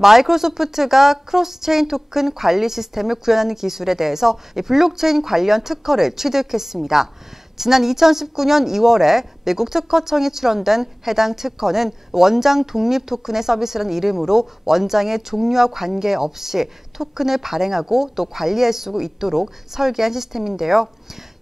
마이크로소프트가 cross-chain 토큰 관리 시스템을 구현하는 기술에 대해서 블록체인 관련 특허를 취득했습니다. 지난 2019년 2월에 미국 특허청이 출원된 해당 특허는 원장 독립 토큰의 서비스라는 이름으로 원장의 종류와 관계없이 토큰을 발행하고 또 관리할 수 있도록 설계한 시스템인데요.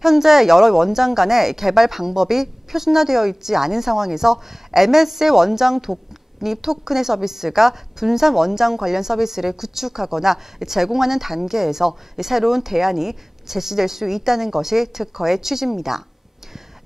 현재 여러 원장 간의 개발 방법이 표준화되어 있지 않은 상황에서 MS 원장 독 립 토큰의 서비스가 분산 원장 관련 서비스를 구축하거나 제공하는 단계에서 새로운 대안이 제시될 수 있다는 것이 특허의 취지입니다.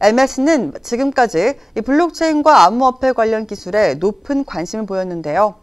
MS는 지금까지 블록체인과 암호화폐 관련 기술에 높은 관심을 보였는데요.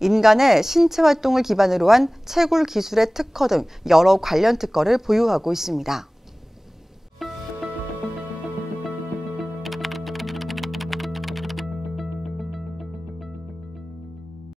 인간의 신체 활동을 기반으로 한 채굴 기술의 특허 등 여러 관련 특허를 보유하고 있습니다.